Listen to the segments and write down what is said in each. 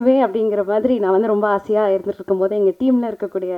வே அப்படிங்கிற மாதிரி நான் வந்து ரொம்ப ஆசையாக இருந்துட்டு இருக்கும்போது எங்கள் டீமில் இருக்கக்கூடிய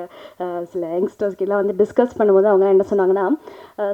சில யங்ஸ்டர்ஸ்க்கெல்லாம் வந்து டிஸ்கஸ் பண்ணும்போது அவங்க என்ன சொன்னாங்கன்னா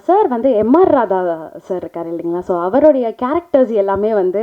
சார் வந்து எம்ஆர் ராதா சார் இருக்கார் இல்லைங்களா? ஸோ அவருடைய கேரக்டர்ஸ் எல்லாமே வந்து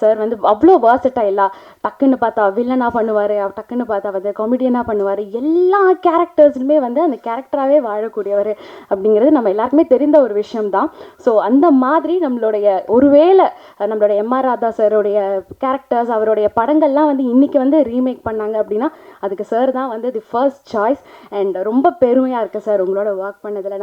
சார் வந்து அவ்வளோ வார்சட்டாயிலாக டக்குன்னு பார்த்தா வில்லனாக பண்ணுவார் டக்குன்னு பார்த்தா வந்து காமெடியனாக பண்ணுவார். எல்லா கேரக்டர்ஸுமே வந்து அந்த கேரக்டராகவே வாழக்கூடியவர் அப்படிங்கிறது நம்ம எல்லாருக்குமே தெரிந்த ஒரு விஷயம்தான். ஸோ அந்த மாதிரி நம்மளுடைய ஒருவேளை நம்மளோட எம்ஆர் ராதா சாருடைய கேரக்டர்ஸ் அவருடைய படங்கள்லாம் வந்து இன்னைக்கு வந்து ரீமேக் பண்ணாங்க அப்படின்னா அதுக்கு சார் தான் வந்து தி ஃபர்ஸ்ட் சாய்ஸ் அண்ட் ரொம்ப பெருமையாக இருக்குது சார் உங்களோட ஒர்க் பண்ணதில்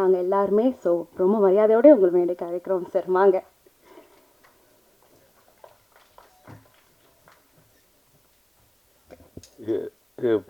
நாங்கள் எல்லாருமே. ஸோ ரொம்ப மரியாதையோட உங்களை மேலே அழைக்கிறோம் சார் வாங்க.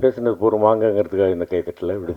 பேசினது இது இந்த கைத்தட்டில் இப்படி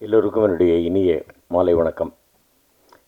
எல்லோருக்கும் என்னுடைய இனிய மாலை வணக்கம்.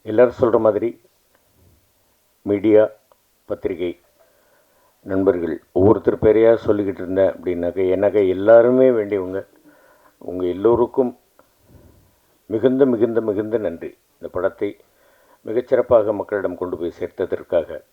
எல்லோரும் சொல்கிற மாதிரி மீடியா பத்திரிகை நண்பர்கள் ஒவ்வொருத்தர் பேரையாக சொல்லிக்கிட்டு இருந்தேன் அப்படின்னாக்க எனக்கு எல்லாருமே வேண்டியவங்க. உங்கள் எல்லோருக்கும் மிகுந்த மிகுந்த மிகுந்த நன்றி. இந்த படத்தை மிகச்சிறப்பாக மக்களிடம் கொண்டு போய் சேர்த்ததற்காக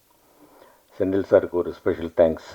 செந்தில் சாருக்கு ஒரு ஸ்பெஷல் தேங்க்ஸ்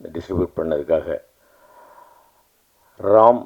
டிஸ்ட்ரிபியூட் பண்ணதுக்காக ராம்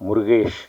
முருகேஷ்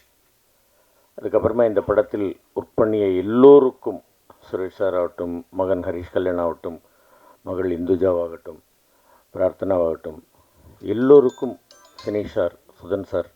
அதுக்கப்புறமா இந்த படத்தில் ஒர்க் பண்ணிய எல்லோருக்கும் சுரேஷ் சார் ஆகட்டும் மகன் ஹரிஷ் கல்யாண் ஆகட்டும் மகள் இந்துஜாவாகட்டும் பிரார்த்தனாவாகட்டும் எல்லோருக்கும் சினேஷ் சார் சுதன் சார்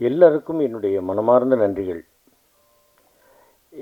எல்லாருக்கும் என்னுடைய மனமார்ந்த நன்றிகள்.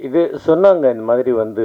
இது சொன்னாங்க இந்த மாதிரி வந்து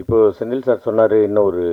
இப்போது செந்தில் சார் சொன்னார் இன்னும் ஒரு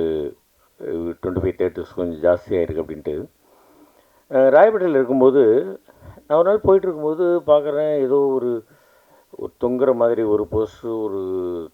டுவெண்ட்டி ஃபைவ் தேர்ட்டிஸ் கொஞ்சம் ஜாஸ்தியாக இருக்குது அப்படின்ட்டு. ராயப்பேட்டையில் இருக்கும்போது நான் ஒரு நாள் போயிட்டு இருக்கும்போது பார்க்குறேன் ஏதோ ஒரு ஒரு தொங்குற மாதிரி ஒரு போஸ்ட்ரு ஒரு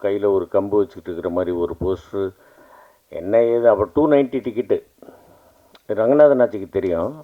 கையில் ஒரு கம்பு வச்சுக்கிட்டு இருக்கிற மாதிரி ஒரு போஸ்ட்ரு என்ன ஏது? அப்போ டூ நைன்ட்டி டிக்கெட்டு ரங்கநாதன் ஆச்சிக்கு தெரியும்.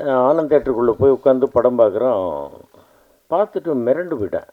ஆனந்த் தேட்டருக்குள்ளே போய் உட்காந்து படம் பார்க்குறோம். பார்த்துட்டு மிரண்டு போயிட்டேன்.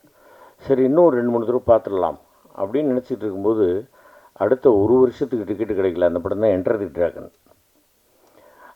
சரி இன்னும் ரெண்டு மூணு தடவை பார்த்துடலாம் அப்படின்னு நினச்சிட்டு இருக்கும்போது அடுத்த ஒரு வருஷத்துக்கு டிக்கெட்டு கிடைக்கல. அந்த படம் தான் என்டர் தி ட்ராகன்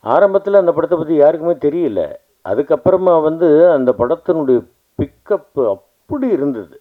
ஆரம்பத்தில் அந்த படத்தை பற்றி யாருக்குமே தெரியல. அதுக்கப்புறமா வந்து அந்த படத்தினுடைய பிக்கப் அப்படி இருந்தது.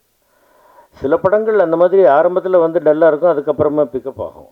சில படங்கள் அந்த மாதிரி ஆரம்பத்தில் வந்து டல்லாக இருக்கும் அதுக்கப்புறமா பிக்கப் ஆகும்.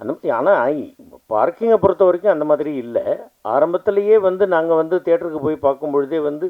அந்த மாதிரி ஆனால் பார்க்கிங்கை பொறுத்த வரைக்கும் அந்த மாதிரி இல்லை. ஆரம்பத்திலேயே வந்து நாங்கள் வந்து தேட்டருக்கு போய் பார்க்கும் பொழுதே வந்து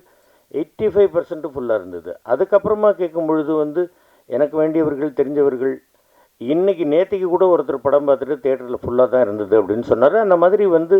எயிட்டி ஃபைவ் பர்சன்ட் ஃபுல்லாக இருந்தது. அதுக்கப்புறமா கேட்கும் பொழுது வந்து எனக்கு வேண்டியவர்கள் தெரிஞ்சவர்கள் இன்றைக்கி நேற்றுக்கு கூட ஒருத்தர் படம் பார்த்துட்டு தேட்டரில் ஃபுல்லாக தான் இருந்தது அப்படின்னு சொன்னார். அந்த மாதிரி வந்து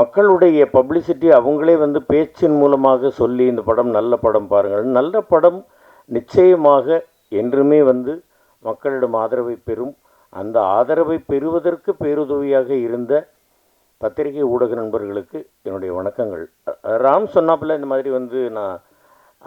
மக்களுடைய பப்ளிசிட்டி அவங்களே வந்து பேச்சின் மூலமாக சொல்லி இந்த படம் நல்ல படம் பாருங்கள் நல்ல படம் நிச்சயமாக என்றுமே வந்து மக்களிடம் ஆதரவை பெறும். அந்த ஆதரவை பெறுவதற்கு பேருதவியாக இருந்த பத்திரிகை ஊடக நண்பர்களுக்கு என்னுடைய வணக்கங்கள். ராம் சொன்னாப்புல இந்த மாதிரி வந்து நான்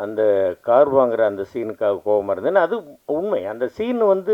அந்த கார் வாங்குகிற அந்த சீனுக்காக கோபமாக இருந்தேன். அது உண்மை. அந்த சீன் வந்து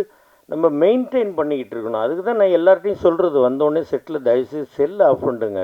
நம்ம மெயின்டைன் பண்ணிக்கிட்டு இருக்கணும். அதுக்கு தான் நான் எல்லார்ட்டையும் சொல்கிறது வந்தோடனே செட்டில் தயவுசெய்து செல் ஆஃப் பண்ணுங்க.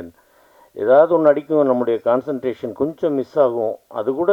ஏதாவது ஒன்று அடிக்கும். நம்முடைய கான்சன்ட்ரேஷன் கொஞ்சம் மிஸ் ஆகும். அது கூட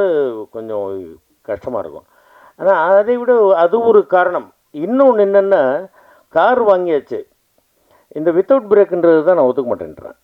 கொஞ்சம் கஷ்டமாக இருக்கும். ஆனால் அதை விட அது ஒரு காரணம். இன்னொன்று என்னென்னா கார் வாங்கியாச்சு. இந்த வித்தவுட் பிரேக்குன்றது தான் நான் ஒத்துக்க மாட்டேன்றேன்.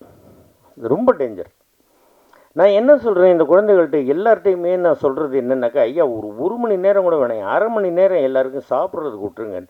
இது ரொம்ப டேஞ்சர் நான் என்ன சொல்கிறேன் இந்த குழந்தைகள்கிட்ட எல்லார்ட்டையுமே நான் சொல்கிறது என்னென்னாக்கா ஐயா ஒரு ஒரு மணி நேரம் கூட வேணாம். அரை மணி நேரம் எல்லாருக்கும் சாப்பிட்றதுக்கு விட்டுருங்க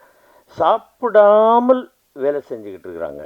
சாப்பிடாமல் வேலை செஞ்சுக்கிட்டு இருக்கிறாங்க.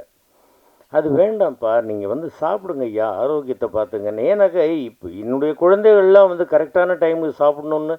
அது வேண்டாம்ப்பா. நீங்கள் வந்து சாப்பிடுங்க ஐயா. ஆரோக்கியத்தை பார்த்துங்க. ஏன்னாக்கா இப்போ என்னுடைய குழந்தைகள்லாம் வந்து கரெக்டான டைமுக்கு சாப்பிடணுன்னு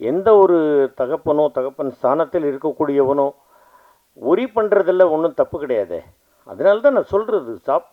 எந்த ஒரு தகப்பனோ தகப்பன் ஸ்தானத்தில் இருக்கக்கூடியவனோ ஒரி பண்ணுறதில்ல ஒன்றும் தப்பு கிடையாதே. அதனால தான் நான் சொல்கிறது சாப்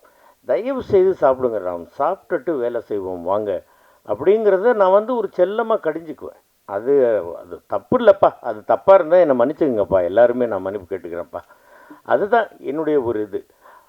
தயவு செய்து சாப்பிடுங்க ராம். சாப்பிட்டுட்டு வேலை செய்வோம் வாங்க. அப்படிங்கிறத நான் வந்து ஒரு செல்லமாக கடிஞ்சுக்குவேன். அது அது தப்பு இல்லைப்பா. அது தப்பாக இருந்தால் என்னை மன்னிச்சுக்குங்கப்பா. எல்லாருமே நான் மன்னிப்பு கேட்டுக்கிறேன்ப்பா. அதுதான் என்னுடைய ஒரு இது.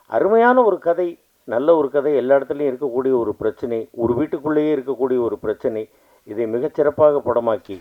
அருமையான ஒரு கதை நல்ல ஒரு கதை எல்லா இடத்துலையும் இருக்கக்கூடிய ஒரு பிரச்சனை ஒரு வீட்டுக்குள்ளேயே இருக்கக்கூடிய ஒரு பிரச்சனை இதை மிகச்சிறப்பாக படமாக்கி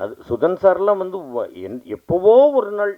அது சுதன் சார்லாம் வந்து என் எப்போவோ ஒரு நாள்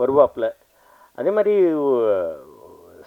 வருவாப்புல. அதே மாதிரி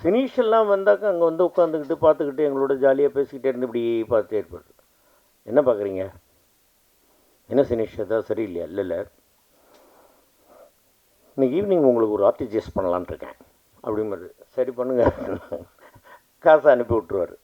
சினிஷெல்லாம் வந்தாக்க அங்கே வந்து உட்காந்துக்கிட்டு பார்த்துக்கிட்டு எங்களோட ஜாலியாக பேசிக்கிட்டே இருந்து இப்படி பார்த்துட்டே இருப்பார். என்ன பார்க்குறீங்க? என்ன சினீஷ் ஏதாவது சரியில்லையா? இல்லை இல்லை. இன்னைக்கு ஈவினிங் உங்களுக்கு ஒரு ஆர்டிஜிஎஸ் பண்ணலான் இருக்கேன். அப்படிங்கிறது சரி பண்ணுங்க. காசை அனுப்பி விட்ருவார்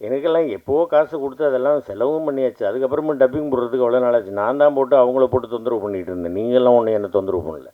எனக்கெல்லாம் எப்போவோ காசு கொடுத்து அதெல்லாம் செலவும் பண்ணியாச்சு. அதுக்கப்புறமா டப்பிங் போடுறதுக்கு அவ்வளோ நாளாச்சு. நான் தான் போட்டு அவங்கள போட்டு தொந்தரவு பண்ணிகிட்டு இருந்தேன். நீங்களாம் ஒன்றும் என்னை தொந்தரவு பண்ணல?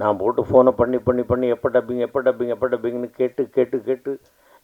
நான் போட்டு ஃபோனை பண்ணி பண்ணி பண்ணி எப்போ டப்பிங் எப்போ டப்பிங் எப்போ டப்பிங்னு கேட்டு கேட்டு கேட்டு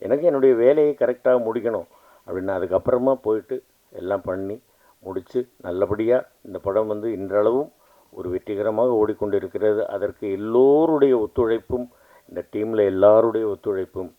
எனக்கு என்னுடைய வேலையை கரெக்டாக முடிக்கணும் அப்படின்னு அதுக்கப்புறமா போயிட்டு எல்லாம் பண்ணி முடித்து நல்லபடியாக இந்த படம் வந்து இன்றளவும் ஒரு வெற்றிகரமாக ஓடிக்கொண்டிருக்கிறது. அதற்கு எல்லோருடைய ஒத்துழைப்பும் இந்த டீமில் எல்லாருடைய ஒத்துழைப்பும்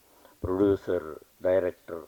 producer director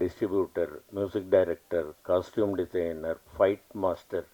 distributor music director costume designer fight master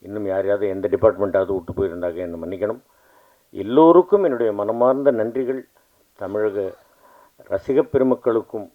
இன்னும் யாரையாவது எந்த டிபார்ட்மெண்ட்டாவது விட்டு போயிருந்தாங்க என்ன மன்னிக்கணும். எல்லோருக்கும் என்னுடைய மனமார்ந்த நன்றிகள். தமிழக ரசிகப் பெருமக்களுக்கும்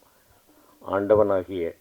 ஆண்டவனாகிய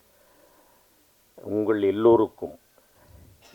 உங்கள் எல்லோருக்கும்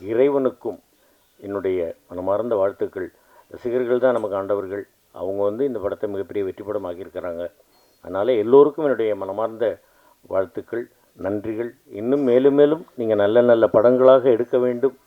இறைவனுக்கும் என்னுடைய மனமார்ந்த வாழ்த்துக்கள். ரசிகர்கள் தான் நமக்கு ஆண்டவர்கள். அவங்க வந்து இந்த படத்தை மிகப்பெரிய வெற்றி படம் ஆக்கியிருக்கிறாங்க அதனால் எல்லோருக்கும் என்னுடைய மனமார்ந்த வாழ்த்துக்கள் நன்றிகள். இன்னும் மேலும் மேலும் நீங்கள் நல்ல நல்ல படங்களாக எடுக்க வேண்டும்.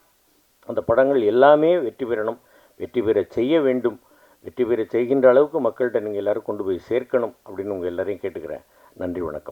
அந்த படங்கள் எல்லாமே வெற்றி பெறணும். வெற்றி பெற செய்ய வேண்டும். வெற்றி பெற செய்கின்ற அளவுக்கு மக்கள்கிட்ட நீங்கள் எல்லோரும் கொண்டு போய் சேர்க்கணும் அப்படின்னு உங்கள் எல்லாரையும் கேட்டுக்கிறேன். நன்றி வணக்கம்.